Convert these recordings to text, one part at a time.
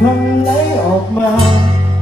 พังไหลออกมา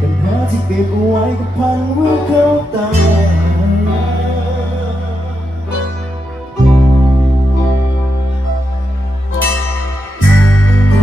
ปัญหาที่เก็บเอาไว้ก็พังรู้เข้าตา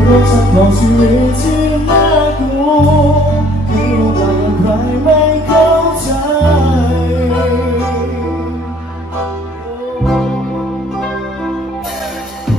รักสักดองชีวิตที่น่ากลัวที่เราต่างใครไม่เข้าใจ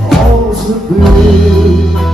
โอ้สุดเบื่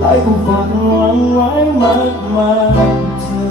หลายผู้ฝันหวังไว้มากมายเธอ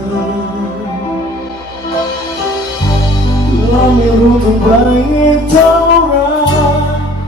เราไม่รู้ต้องไปอีกเท่าไร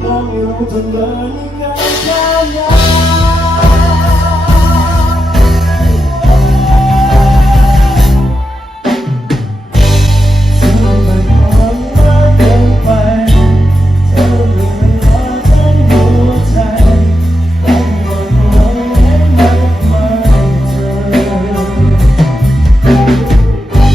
เราไม่รู้ต้องเดินอีกไกลแค่ไหน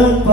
ากเกินไป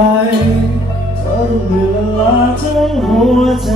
เธอต้องเหนื่อยล้าทั้งหัวใจ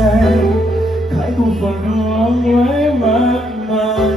ใครคงฝากร้องไว้มากมาย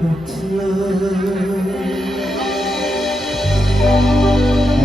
กับเธอ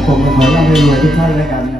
ผมขอให้ร่ำรวยทุกท่านแล้วกันนะครับ